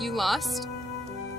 you lost?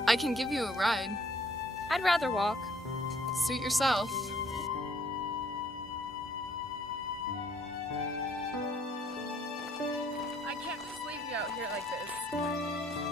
I can give you a ride. I'd rather walk. Suit yourself. I can't just leave you out here like this.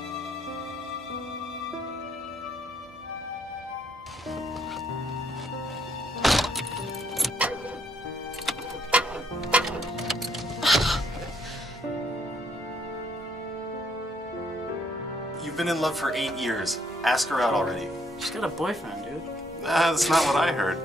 You've been in love for eight years. Ask her out already. She's got a boyfriend, dude. Nah, that's not what I heard.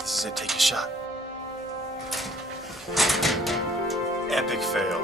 This is it. Take a shot. Epic fail.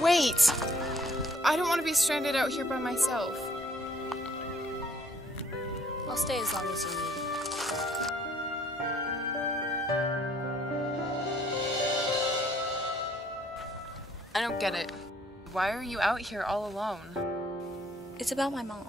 Wait! I don't want to be stranded out here by myself. I'll stay as long as you need. I don't get it. Why are you out here all alone? It's about my mom.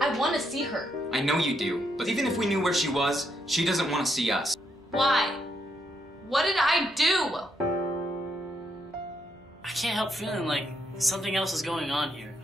I want to see her. I know you do, but even if we knew where she was, she doesn't want to see us. Why? What did I do? I can't help feeling like something else is going on here.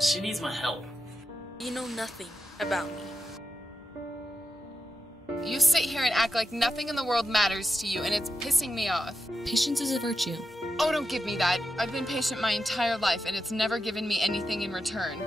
She needs my help. You know nothing about me. You sit here and act like nothing in the world matters to you, and it's pissing me off. Patience is a virtue. Oh, don't give me that. I've been patient my entire life, and it's never given me anything in return.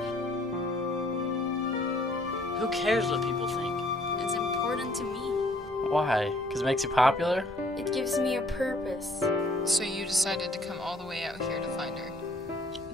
Who cares what people think? It's important to me. Why? Because it makes you popular? It gives me a purpose. So you decided to come all the way out here to find her.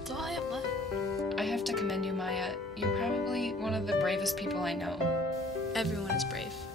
Do I have what? I have to commend you, Maya. You're probably one of the bravest people I know. Everyone is brave when they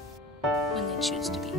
choose to be.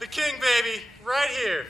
The king, baby! Right here!